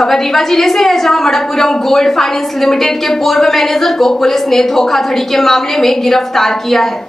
खबर रीवा ज़िले से है, जहाँ मणप्पुरम गोल्ड फाइनेंस लिमिटेड के पूर्व मैनेजर को पुलिस ने धोखाधड़ी के मामले में गिरफ़्तार किया है,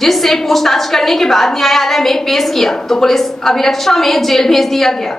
जिससे पूछताछ करने के बाद न्यायालय में पेश किया तो पुलिस अभिरक्षा में जेल भेज दिया गया।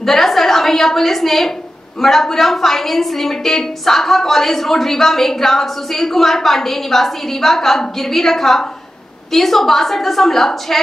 दरअसल अमैया पुलिस ने मणप्पुरम फाइनेंस लिमिटेड शाखा कॉलेज रोड रीवा में ग्राहक सुशील कुमार पांडे, निवासी रीवा का गिरवी रखा तीन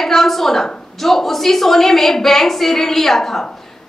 ग्राम सोना, जो उसी सोने में बैंक से ऋण लिया था।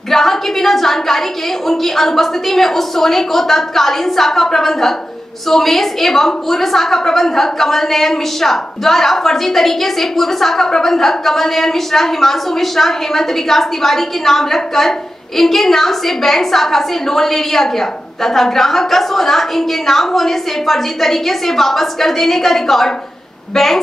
ग्राहक के बिना जानकारी के उनकी अनुपस्थिति में उस सोने को तत्कालीन शाखा प्रबंधक सोमेश एवं पूर्व शाखा प्रबंधक कमल नयन मिश्रा द्वारा फर्जी तरीके से पूर्व शाखा प्रबंधक कमल नयन मिश्रा, हिमांशु मिश्रा, हेमंत विकास तिवारी के नाम रखकर इनके नाम से बैंक शाखा से लोन ले लिया गया। तथा ग्राहक का सोना इनके नाम होने से फर्जी तरीके से वापस कर देने का रिकॉर्ड बैंक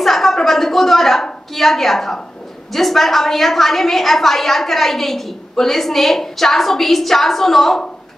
शाखा प्रबंधकों द्वारा किया गया था। जिस पर अमैया थाने में एफआईआर कराई गई थी। पुलिस ने 420, 409,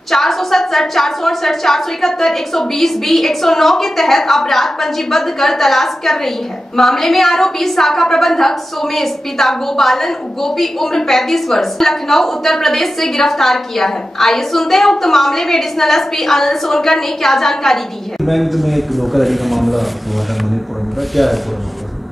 467, 468, 471, 120 बी 109 के तहत अपराध पंजीबद्ध कर तलाश कर रही है। मामले में आरोपी शाखा प्रबंधक सोमेश पिता गोपालन गोपी उम्र 35 वर्ष लखनऊ उत्तर प्रदेश से गिरफ़्तार किया है। आइए सुनते हैं उक्त मामले में additional S P Anand Sonkar ने क्या जानकारी दी है। बैंक में एक धोखाधड़ी का मामला हुआ था क्या है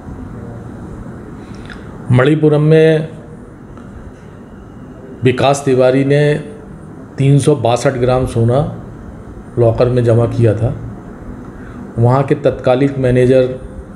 मणिपुरम में विकास तिवारी ने तीन सौ बासठ ग्राम सोना लॉकर में जमा किया था। वहाँ के तत्कालिक मैनेजर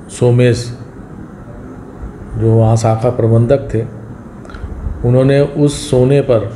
सोमेश, जो वहाँ शाखा प्रबंधक थे, उन्होंने उस सोने पर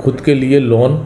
खुद के लिए लोन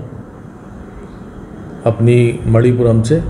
अपनी मणिपुरम से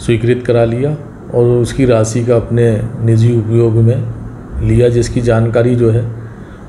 स्वीकृत करा लिया और उसकी राशि का अपने निजी उपयोग में लिया, जिसकी जानकारी जो है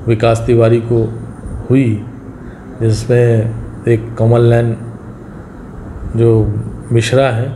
विकास तिवारी को हुई, जिसमें एक कमल नैन जो मिश्रा हैं,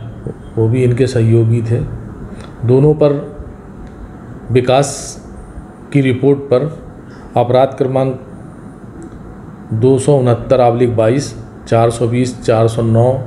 वो भी इनके सहयोगी थे। दोनों पर विकास की रिपोर्ट पर अपराध क्रमांक दो सौ उनहत्तर आवलिक बाईस, चार सौ बीस, चार सौ नौ,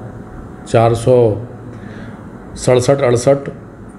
चार सौ सड़सठ अड़सठ,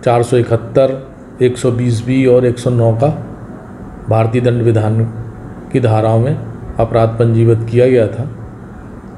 चार सौ इकहत्तर 120 बी और 109 का भारतीय दंड विधान की धाराओं में अपराध पंजीबद्ध किया गया था।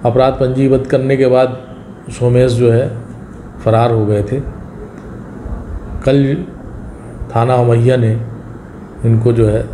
अपराध पंजीबद्ध करने के बाद सोमेश जो है फरार हो गए थे। कल थाना अमैया ने इनको जो है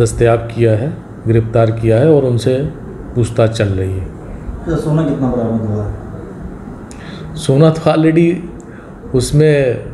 दस्तयाब किया है गिरफ़्तार किया है और उनसे पूछताछ चल रही है। तो सोना कितना बरामद हुआ? सोना तो ऑलरेडी उसमें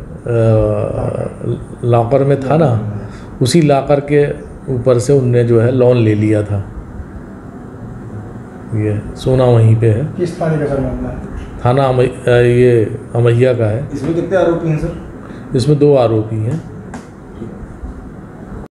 लॉकर में था ना उसी लाकर के ऊपर से उनने जो है लोन ले लिया था। ये सोना वहीं पे है। किस थाने का सर मामला है? थाना ये अमैया का है। इसमें कितने आरोपी हैं सर? इसमें दो आरोपी हैं।